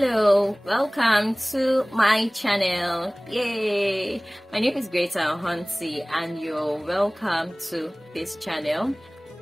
Hello, welcome to my channel. Yay! My name is Greater Hunty and you're welcome to this channel.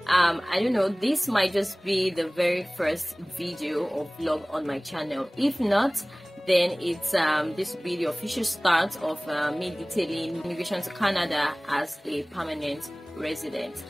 Um, I don't know, this might just be the very first video or vlog on my channel. If not, then it's um, this will be the official start of uh, me detailing immigration to Canada as a permanent resident.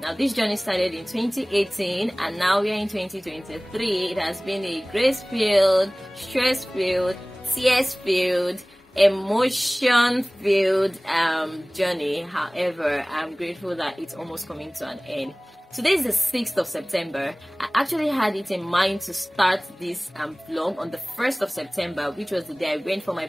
Now, this journey started in 2018 and now we are in 2023. It has been a grace filled, stress filled, tears filled, emotion filled um, journey. However, I'm grateful that it's almost coming to an end. Today is the 6th of September. I actually had it in mind to start this um, vlog on the 1st of September, which was the day I went for my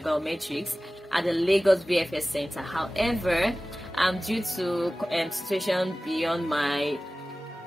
biometrics at the Lagos VFS Center. However, um, due to um, situation beyond my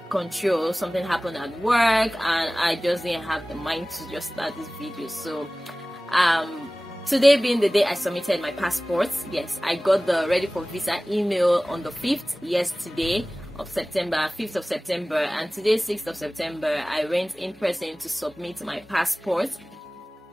control, something happened at work and I just didn't have the mind to just start this video. So, um, today being the day I submitted my passport, yes, I got the ready for visa email on the 5th yesterday of September, 5th of September, and today, 6th of September, I went in person to submit my passport,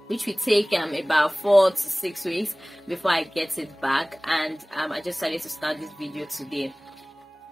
which will take um, about four to six weeks before I get it back. And um, I just decided to start this video today.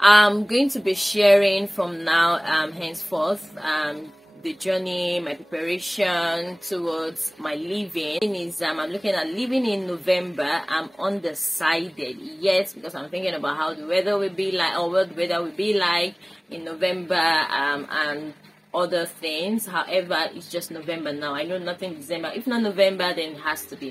I'm going to be sharing from now um, henceforth um, the journey, my preparation towards my leaving is um, I'm looking at leaving in November. I'm undecided yet because I'm thinking about how the weather will be like or what the weather will be like in November um, and other things. However, it's just November now. I know nothing December. If not November, then it has to be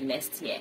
next year.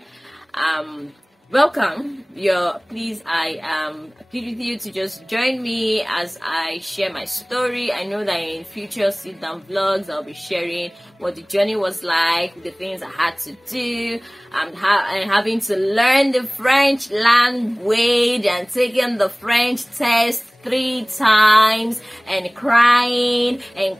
Um, welcome. Your please i um plead with you to just join me as i share my story. I know that in future sit down vlogs i'll be sharing what the journey was like the things i had to do um, ha- and having to learn the french language and taking the french test three times and crying and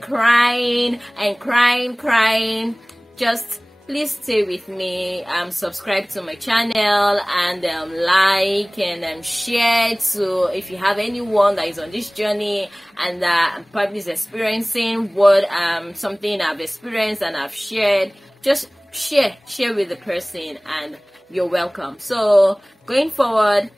crying and crying crying. Just please stay with me um subscribe to my channel and um, like and um, share so if you have anyone that is on this journey and that probably is experiencing what um something i've experienced and i've shared just share share with the person and you're welcome. So going forward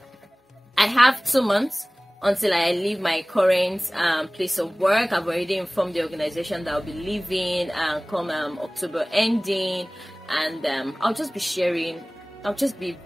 i have two months until I leave my current um, place of work. I've already informed the organization that I'll be leaving uh, come um, October ending, and um, I'll just be sharing. I'll just be,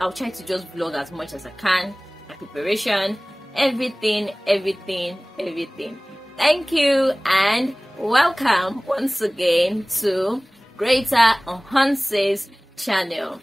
I'll try to just vlog as much as I can. My preparation, everything, everything, everything. Thank you and welcome once again to Greater On Hanse's channel.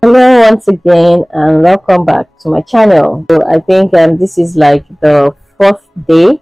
Hello once again and welcome back to my channel. So I think um, this is like the fourth day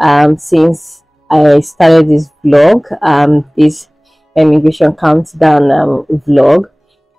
um, since I started this vlog, um, this immigration countdown um, vlog.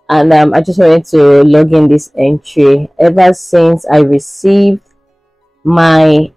And um, I just wanted to log in this entry. Ever since I received my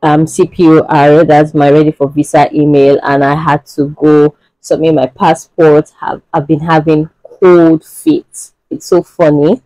um, COPR, that's my ready for visa email, and I had to go submit my passport, have, I've been having cold feet. It's so funny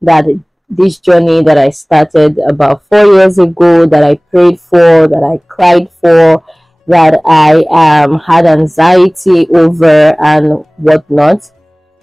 that this journey that I started about four years ago, that I prayed for, that I cried for, that I um, had anxiety over and whatnot.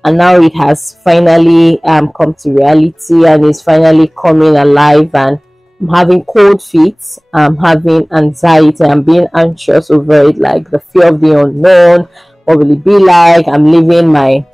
And now it has finally um, come to reality and is finally coming alive. And I'm having cold feet, I'm having anxiety, I'm being anxious over it, like the fear of the unknown. What will it be like? I'm leaving my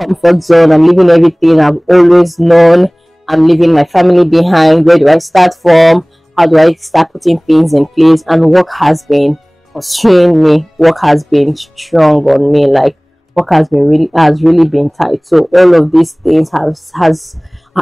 comfort zone. I'm leaving everything I've always known. I'm leaving my family behind. Where do I start from? How do I start putting things in place? And work has been pursuing me. Work has been strong on me. Like work has been really has really been tight. So all of these things has has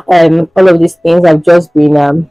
um all of these things have just been um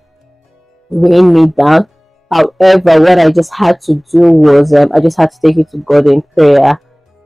weighing me down. However, what I just had to do was um, I just had to take it to God in prayer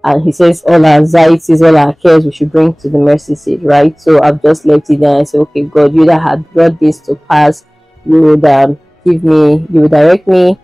and he says all our anxieties, all our cares we should bring to the mercy seat, right? So I've just left it there and said, okay, God, you that had brought this to pass, you would um, give me, you would direct me,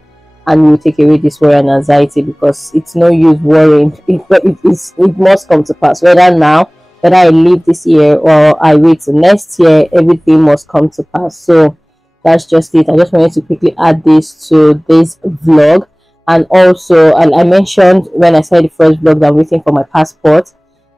and you will take away this worry and anxiety because it's no use worrying. It, it, it must come to pass. Whether now, whether I leave this year or I wait till next year, everything must come to pass. So that's just it. I just wanted to quickly add this to this vlog and also and I mentioned when I said the first blog that I'm waiting for my passport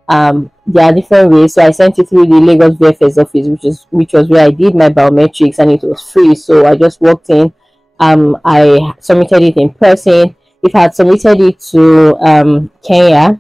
um there are different ways. So I sent it through the Lagos VFS office which is which was where I did my biometrics and it was free. So I just walked in um I submitted it in person. If I had submitted it to um Kenya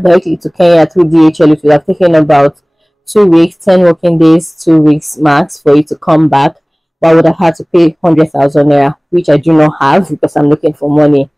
directly to Kenya through DHL it would have taken about two weeks 10 working days two weeks max for it to come back but I would have had to pay 100,000 naira, which I do not have because I'm looking for money.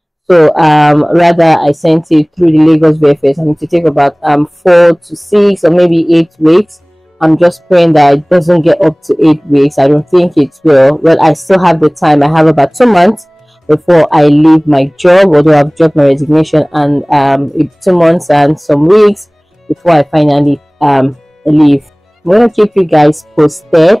So um, rather, I sent it through the Lagos VFS and it take about um, four to six or maybe eight weeks. I'm just praying that it doesn't get up to eight weeks. I don't think it will. Well, I still have the time. I have about two months before I leave my job, although I've dropped my resignation and um, two months and some weeks before I finally um, leave. I'm going to keep you guys posted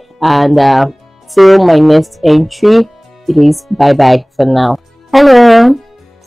and uh, till my next entry it is bye bye for now. Hello.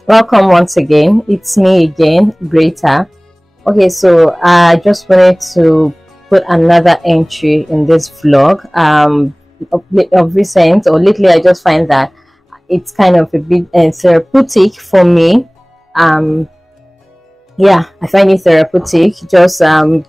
Welcome once again. It's me again Greater. Okay so i just wanted to put another entry in this vlog. Um of, of recent or lately i just find that it's kind of a bit uh, therapeutic for me. Um yeah i find it therapeutic. Just um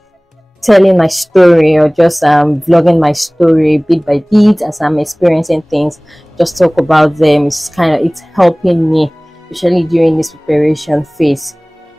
telling my story or just um, vlogging my story bit by bit as I'm experiencing things. Just talk about them. It's kind of it's helping me, especially during this preparation phase.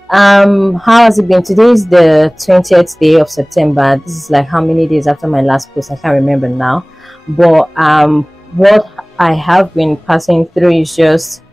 Um, how has it been? Today is the 20th day of September. This is like how many days after my last post? I can't remember now. But um, what I have been passing through is just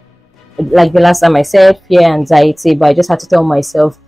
like the last time I said fear, anxiety. But I just had to tell myself,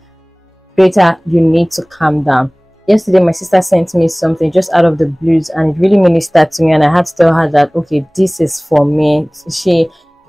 Greater, you need to calm down yesterday my sister sent me something just out of the blues and it really ministered to me and i had to tell her that okay this is for me. She,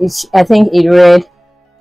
she i think it read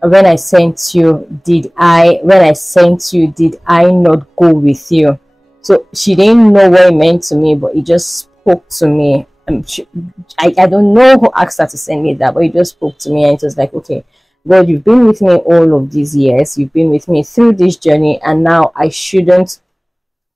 when i sent you did i when i sent you did i not go with you? So she didn't know what it meant to me but it just spoke to me. Um, she, I, I don't know who asked her to send me that but it just spoke to me and it was like okay God, you've been with me all of these years. You've been with me through this journey, and now I shouldn't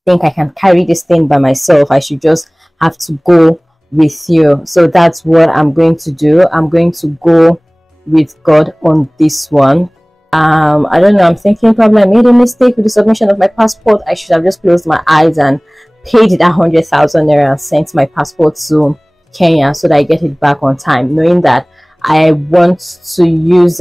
think I can carry this thing by myself. I should just have to go with you. So that's what I'm going to do. I'm going to go with God on this one. Um, I don't know. I'm thinking probably I made a mistake with the submission of my passport. I should have just closed my eyes and paid that hundred thousand naira and sent my passport to Kenya so that I get it back on time, knowing that I want to use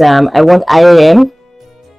um I want IOM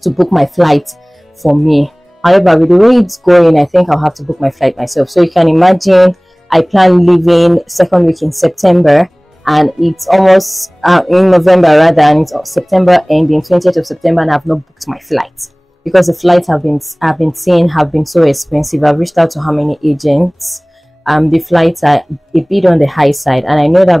to book my flight for me However, with the way it's going, I think I'll have to book my flight myself. So you can imagine I plan leaving second week in September and it's almost uh, in November rather and it's September ending 20th of September and I've not booked my flight because the flights have been I've been seeing have been so expensive. I've reached out to how many agents. Um, the flights are a bit on the high side and I know that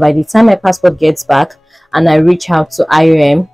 by the time my passport gets back and I reach out to IOM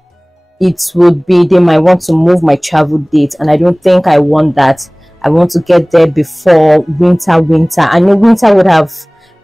it would be they might want to move my travel date and i don't think i want that. I want to get there before winter winter. I know winter would have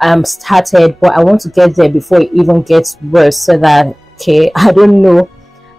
um started but i want to get there before it even gets worse so that okay i don't know.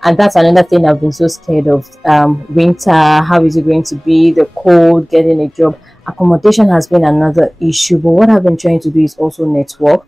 And that's another thing i've been so scared of um winter how is it going to be the cold getting a job. Accommodation has been another issue but what i've been trying to do is also network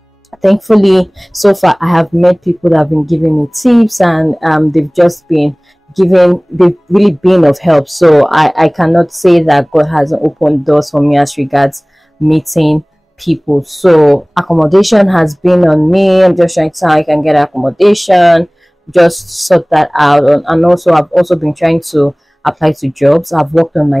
thankfully so far i have met people that have been giving me tips and um, they've just been giving they've really been of help. So i i cannot say that god hasn't opened doors for me as regards meeting people. So accommodation has been on me. I'm just trying to see i can get accommodation just sort that out. And also i've also been trying to apply to jobs. I've worked on my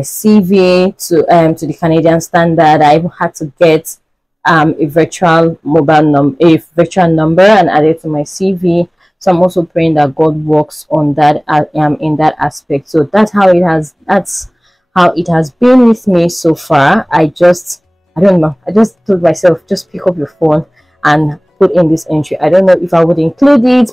cv to um to the canadian standard. I had to get um, a virtual mobile number, a virtual number, and add it to my CV. So I'm also praying that God works on that uh, um, in that aspect. So that's how it has. That's how it has been with me so far. I just, I don't know. I just told myself, just pick up your phone and put in this entry. I don't know if I would include it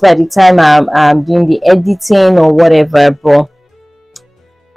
by the time I'm, I'm doing the editing or whatever, but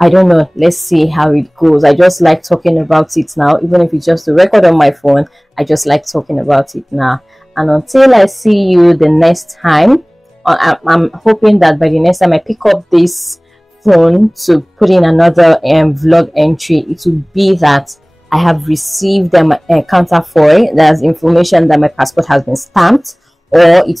I don't know. Let's see how it goes. I just like talking about it now, even if it's just a record on my phone. I just like talking about it now. And until I see you the next time, uh, I'm hoping that by the next time I pick up this phone to put in another um, vlog entry, it will be that I have received um, a counter foil. There's information that my passport has been stamped, or it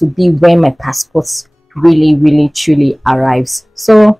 will be when my passport really really truly arrives so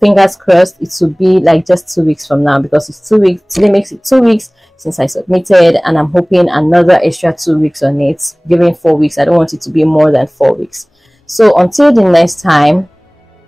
fingers crossed it will be like just two weeks from now because it's two weeks today makes it two weeks since i submitted and i'm hoping another extra two weeks on it. Giving four weeks i don't want it to be more than four weeks. So until the next time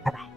bye bye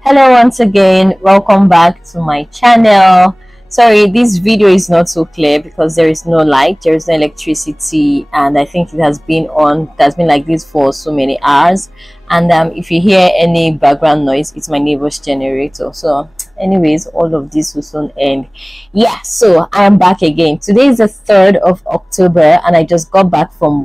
hello once again. Welcome back to my channel sorry this video is not so clear because there is no light there is no electricity and i think it has been on it has been like this for so many hours. And um, if you hear any background noise it's my neighbor's generator. So anyways all of this will soon end. Yeah so i am back again. Today is the 3rd of october and i just got back from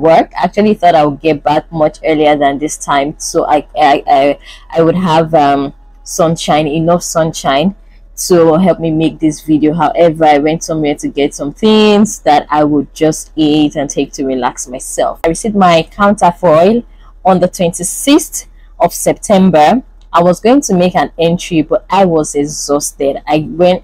work. I actually thought i would get back much earlier than this time so i i i, I would have um sunshine enough sunshine to help me make this video. However i went somewhere to get some things that i would just eat and take to relax myself. I received my counterfoil on the 26th of september. I was going to make an entry but i was exhausted. I went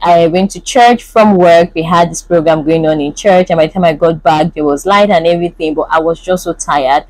i went to church from work. We had this program going on in church and by the time i got back there was light and everything but i was just so tired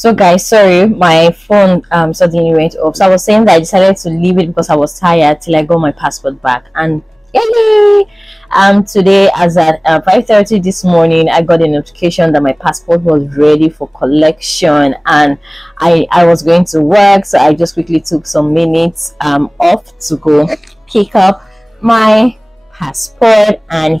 so guys sorry my phone um suddenly went off. So i was saying that i decided to leave it because i was tired till i got my passport back. And yay! Um today as at uh, 5 30 this morning i got a notification that my passport was ready for collection. And i i was going to work so i just quickly took some minutes um off to go pick up my passport. And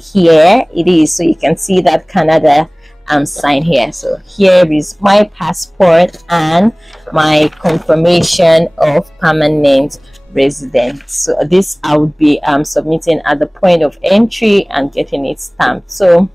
here it is. So you can see that canada um, sign here. So here is my passport and my confirmation of permanent residence. So this i would be um, submitting at the point of entry and getting it stamped. So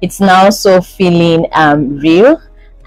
it's now so feeling um, real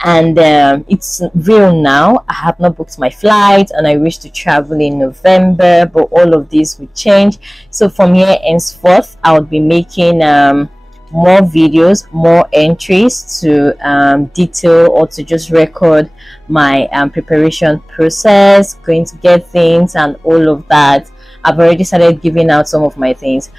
and um, it's real now. I have not booked my flight and i wish to travel in november but all of this will change. So from here henceforth i will be making um, more videos more entries to um, detail or to just record my um, preparation process going to get things and all of that. I've already started giving out some of my things.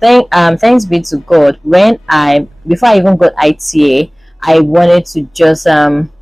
Thank um thanks be to god when i before i even got ita i wanted to just um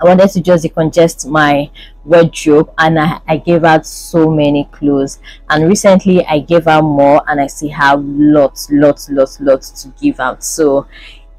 I wanted to just decongest my wardrobe and I, I gave out so many clothes. And recently I gave out more and I still have lots lots lots lots to give out. So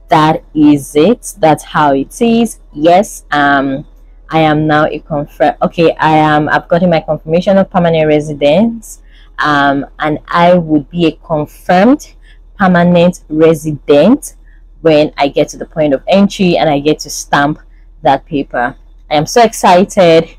that is it. That's how it is. Yes um I am now a confirm okay I am I've gotten my confirmation of permanent residence um and I would be a confirmed permanent resident when I get to the point of entry and I get to stamp that paper. I am so excited.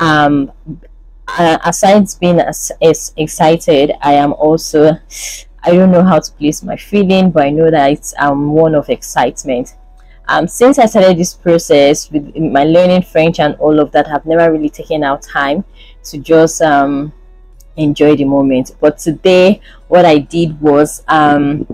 Um, aside being as, as excited, I am also I don't know how to place my feeling, but I know that it's um, one of excitement. Um, since I started this process with my learning French and all of that, I've never really taken out time to just um, enjoy the moment. But today, what I did was um,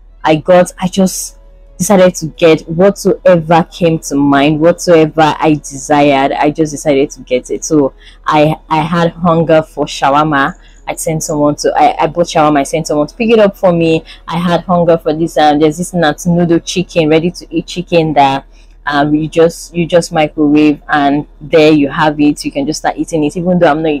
I got I just decided to get whatsoever came to mind whatsoever i desired i just decided to get it so i i had hunger for shawarma I sent someone to I, I bought shawarma, I sent someone to pick it up for me. I had hunger for this um there's this nut noodle chicken, ready to eat chicken that um, you just you just microwave and there you have it. You can just start eating it. Even though i'm not a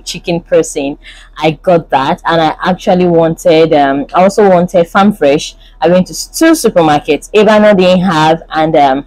chicken person i got that. And i actually wanted um, i also wanted farm fresh. I went to two supermarkets Ebeano didn't have and um,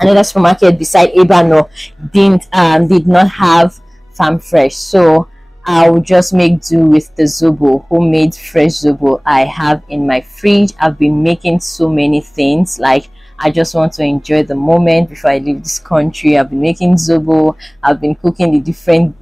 another supermarket beside Ebeano didn't um, did not have farm fresh. So I'll just make do with the Zobo, homemade fresh Zobo I have in my fridge. I've been making so many things like I just want to enjoy the moment before I leave this country. I've been making zobo. I've been cooking the different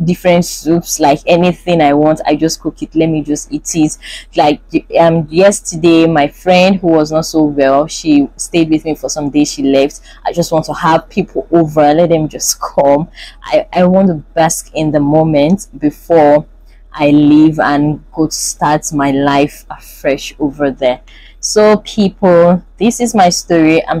different soups like anything i want i just cook it. Let me just eat it. Like um yesterday my friend who was not so well she stayed with me for some days. She left. I just want to have people over. Let them just come. I i want to bask in the moment before i leave and go to start my life afresh over there so people this is my story. I'm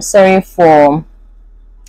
sorry for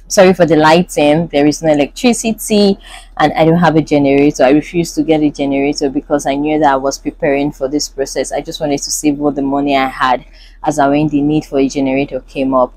sorry for the lighting. There is no electricity and i don't have a generator. I refused to get a generator because i knew that i was preparing for this process. I just wanted to save all the money i had as i when the need for a generator came up.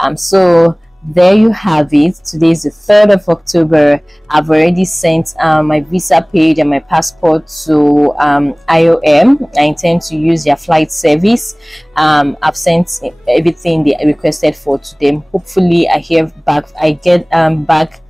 Um so there you have it. Today is the 3rd of october. I've already sent um, my visa page and my passport to um, iom i intend to use their flight service. Um, i've sent everything they requested for to them. Hopefully i hear back i get um, back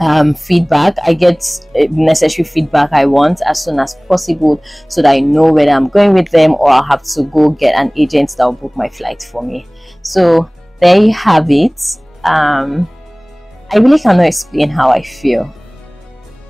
um, feedback. I get uh, necessary feedback i want as soon as possible so that i know whether i'm going with them or i'll have to go get an agent that will book my flight for me. So there you have it. Um, I really cannot explain how I feel.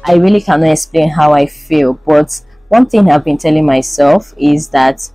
I really cannot explain how I feel, but one thing I've been telling myself is that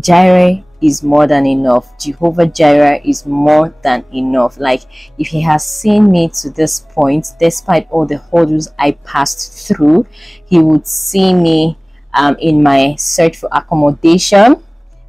Jireh is more than enough. Jehovah Jireh is more than enough. Like, if He has seen me to this point, despite all the hurdles I passed through, He would see me um, in my search for accommodation.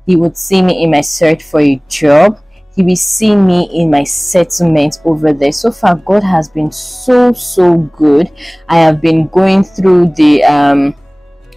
He would see me in my search for a job he will see me in my settlement over there. So far god has been so so good. I have been going through the um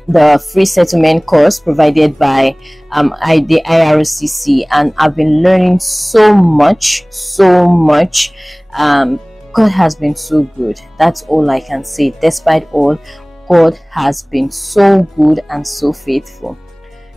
the free settlement course provided by um, I, the IRCC and I've been learning so much so much. Um, God has been so good. That's all I can say. Despite all God has been so good and so faithful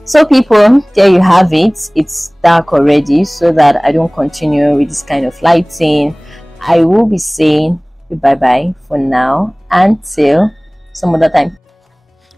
so people there you have it. It's dark already so that i don't continue with this kind of lighting. I will be saying bye bye for now until some other time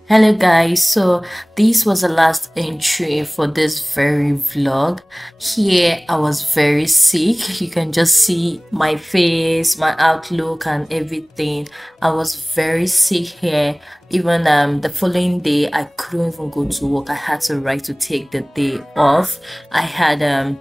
hello guys. So this was the last entry for this very vlog. Here i was very sick. You can just see my face my outlook and everything. I was very sick here. Even um the following day i couldn't even go to work. I had to write to take the day off. I had um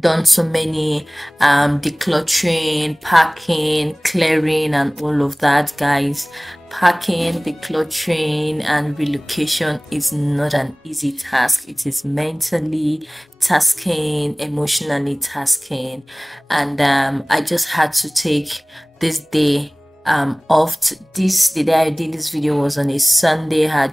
done so many um decluttering packing clearing and all of that guys. Packing decluttering and relocation is not an easy task. It is mentally tasking emotionally tasking. And um i just had to take this day um off this the day i did this video was on a sunday i had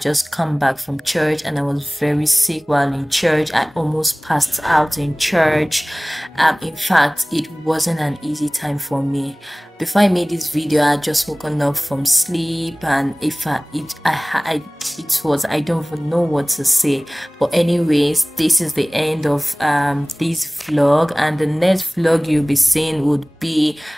just come back from church and i was very sick while in church. I almost passed out in church. Um in fact it wasn't an easy time for me before I made this video I just woken up from sleep and if I it I, I it was I don't even know what to say. But anyways this is the end of um this vlog and the next vlog you'll be seeing would be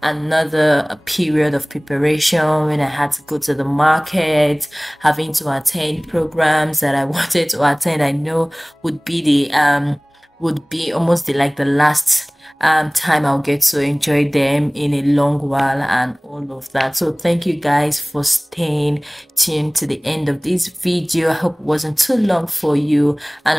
another period of preparation when I had to go to the market having to attend programs that I wanted to attend I know would be the um would be almost the like the last um, time I'll get to enjoy them in a long while and all of that. So thank you guys for staying tuned to the end of this video. I hope it wasn't too long for you. And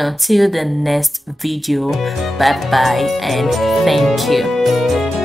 until the next video, bye bye and thank you.